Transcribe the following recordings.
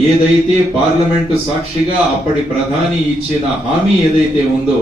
ఏదైతే పార్లమెంటు సాక్షిగా అప్పటి ప్రధాని ఇచ్చిన హామీ ఏదైతే ఉందో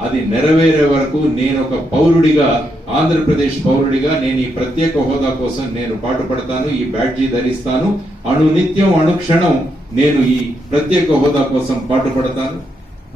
అది నెరవేరే వరకు నేను ఒక పౌరుడిగా ఆంధ్రప్రదేశ్ పౌరుడిగా నేను ఈ ప్రత్యేక హోదా కోసం నేను పాటుపడతాను ఈ బ్యాడ్జీ ధరిస్తాను. అణునిత్యం అనుక్షణం నేను ఈ ప్రత్యేక హోదా కోసం పాటుపడతాను.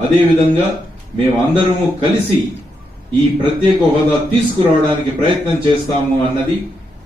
అదేవిధంగా మేము మేమందరము కలిసి ఈ ప్రత్యేక హోదా తీసుకురావడానికి ప్రయత్నం చేస్తాము అన్నది.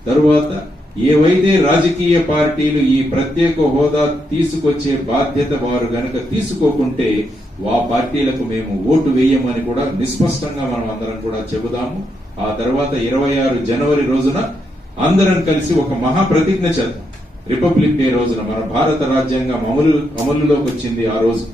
తరువాత ఏవైతే రాజకీయ పార్టీలు ఈ ప్రత్యేక హోదా తీసుకొచ్చే బాధ్యత వారు గనక తీసుకోకుంటే ఆ పార్టీలకు మేము ఓటు వేయమని కూడా నిస్పష్టంగా మనం అందరం కూడా చెబుదాము. ఆ తర్వాత ఇరవై ఆరు జనవరి రోజున అందరం కలిసి ఒక మహా ప్రతిజ్ఞ చేద్దాం. రిపబ్లిక్ డే రోజున మన భారత రాజ్యాంగం అమలు అమలులోకి వచ్చింది ఆ రోజు.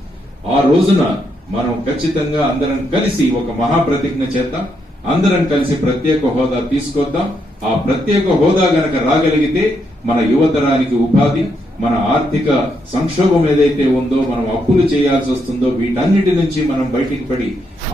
ఆ రోజున మనం ఖచ్చితంగా అందరం కలిసి ఒక మహా ప్రతిజ్ఞ చేద్దాం. అందరం కలిసి ప్రత్యేక హోదా తీసుకొద్దాం. ఆ ప్రత్యేక హోదా గనక రాగలిగితే మన యువతరానికి ఉపాధి మన ఆర్థిక సంక్షోభం ఏదైతే ఉందో మనం అప్పులు చేయాల్సి వస్తుందో వీటన్నిటి నుంచి మనం బయటికి పడి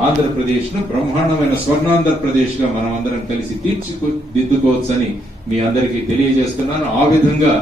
ఆంధ్రప్రదేశ్ను బ్రహ్మాండమైన స్వర్ణాంధ్రప్రదేశ్గా మనం అందరం కలిసి తీర్చిదిద్దుకోవచ్చని మీ అందరికీ తెలియజేస్తున్నాను. ఆ విధంగా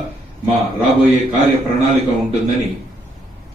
మా రాబోయే కార్య ప్రణాళిక ఉంటుందని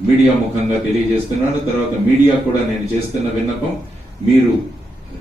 మీడియా ముఖంగా తెలియజేస్తున్నాను. తర్వాత మీడియా కూడా నేను చేస్తున్న విన్నపం మీరు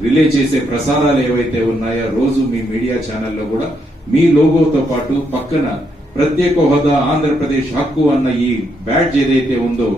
రిలే చేసే ప్రసారాలు ఏవైతే ఉన్నాయో రోజు మీ మీడియా ఛానల్లో కూడా మీ లోగోతో పాటు పక్కన ప్రత్యేక హోదా ఆంధ్రప్రదేశ్ హక్కు అన్న ఈ బ్యాడ్జ్ ఏదైతే ఉందో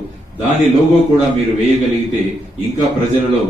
దాని లోగో కూడా మీరు వేయగలిగితే ఇంకా ప్రజలలో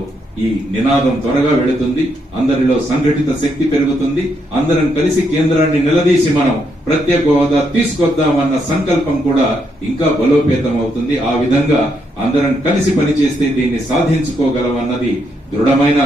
ఈ నినాదం త్వరగా వెళుతుంది. అందరిలో సంఘటిత శక్తి పెరుగుతుంది. అందరం కలిసి కేంద్రాన్ని నిలదీసి మనం ప్రత్యేక హోదా తీసుకొద్దామన్న సంకల్పం కూడా ఇంకా బలోపేతం అవుతుంది. ఆ విధంగా అందరం కలిసి పనిచేస్తే దీన్ని సాధించుకోగలమన్నది దృఢమైన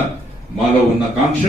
మాలో ఉన్న కాంక్ష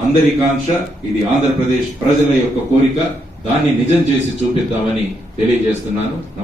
అందరి కాంక్ష ఇది ఆంధ్రప్రదేశ్ ప్రజల యొక్క కోరిక. దాన్ని నిజం చేసి చూపిద్దామని తెలియజేస్తున్నాను.